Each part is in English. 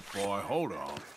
Right, boy. Hold on.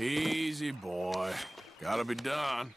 Easy, boy. Gotta be done.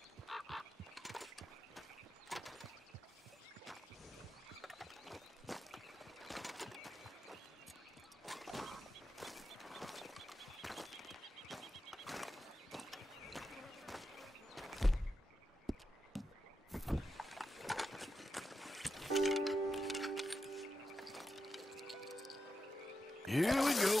Here we go.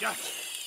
Gotcha.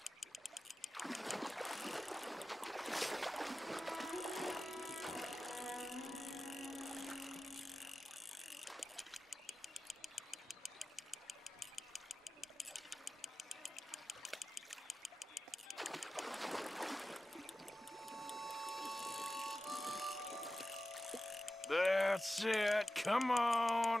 That's it. Come on.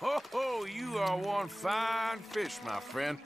Ho ho, you are one fine fish, my friend.